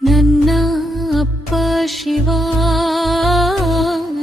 ನನ್ನ ಅಪ್ಪ ಶಿವ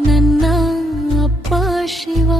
ನನ್ನ ಅಪ್ಪ ಶಿವ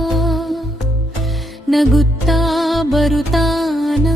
ನಗುತ್ತಾ ಬರುತ್ತಾನ?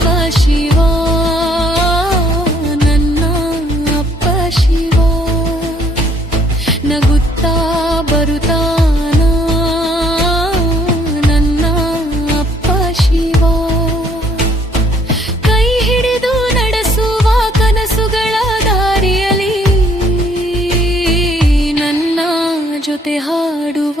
ಜೊತೆ ಹಾಡುವ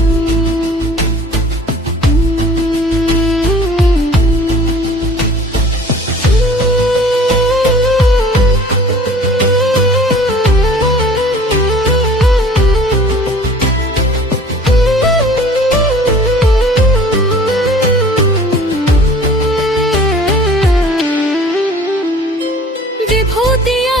পুতিয়া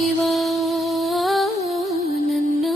ಶಿವ ನನ್ನ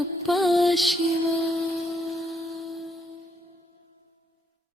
ಅಪ್ಪ ಶಿವ.